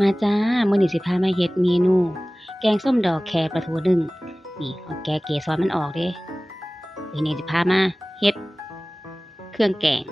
มาจ้ามื้อนี้สิพามาเฮ็ดเมนู แกงส้มดอกแครปลาทูนึ่งนี่เอาแกเกสรมันออกเด้เดี๋ยวนี้สิพามาเฮ็ด เครื่องแกง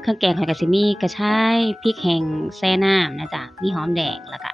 เครื่องแกงของก็สิมีกระชายพริกแห้งแซ่น้ำนะจ๊ะมีหอมแดงแล้วก็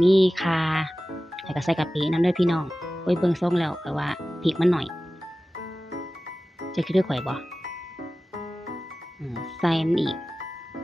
มีข่าแล้วก็ใส่กะปิน้ำด้อพี่น้องโอ้ยเบิ่งทรงแล้วก็ว่าพริกมันหน่อย จะคิดด้วยข่อยบ่ใส่มันอีก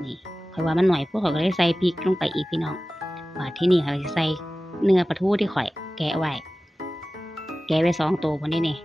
นี่ข่อยว่ามันหน่อยพวกข่อยก็เลยใส่พริกลงไปอีกพี่น้อง ว่าที่นี่ค่ะจะใส่เนื้อปลาทูที่ข่อย แกะไว้ แกะไว้สองตัวคนนี้นี่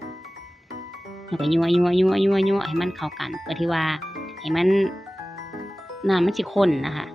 แล้วก็ยัวยัวยัวยัวยัวให้มันเข้ากันเพื่อที่ว่าให้มันน้ำมันสิข้นนะคะ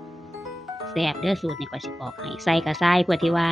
แซ่บเด้อสูตรนี่ก็สิบอกให้ใส่กระใส่เพื่อที่ว่า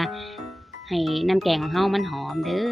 ให้น้ำแกงของเฮามันหอมเด้อ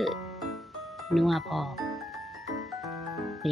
นัวพอ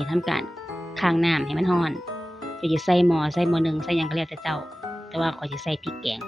จะทำการค้างน้ำให้มันร้อนจะใส่หม้อใส่หม้อหนึ่งใส่ยังก็แล้วแต่เจ้า แต่ว่าขอยจะใส่พริกแกง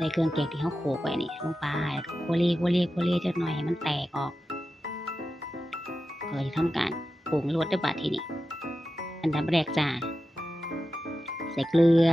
ใส่เครื่องแกงที่เขาโขกไว้นี่ลงไปแล้วก็โคเลโคเลโคเลจักหน่อยให้มันแตกออกเราจะทำการปรุงรสด้วยบาทีนี้อันดับแรกจ้าใส่เกลือ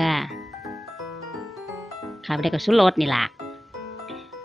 ขาไปได้กับชุดรสนี่ล่ะ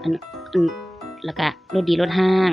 อันอันแล้วก็รสดีรสห้าง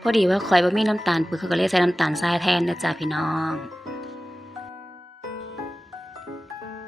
พอดีว่าคอยบ่มีน้ำตาลปุ๋ยเขาก็เลยใส่น้ำตาลทรายแทนนะจ้าพี่น้อง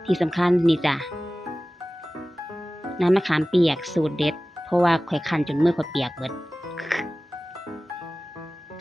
ที่สำคัญนี่จ้ะ น้ำมะขามเปียกสูตรเด็ด เพราะว่าข่อยคันจนมือข่อยเปียกเบิด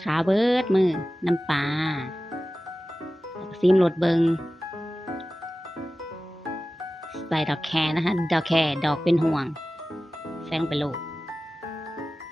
ขาเบิดมือน้ำปลาซีมรสเบิงใส่ดอกแครนะคะดอกแครดอกเป็นห่วงใส่ลงไปโลด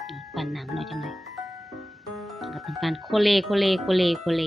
นี่ปั่นน้ำหน่อยจังเลยแล้วก็ทำการโคเลโคเลโคเลโคเล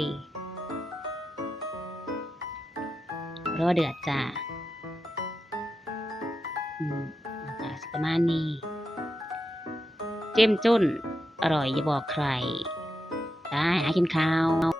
รอเดือดจ้า อืม ประมาณนี้ เจ้มจนอร่อยอย่าบอกใครได้หากินข้าว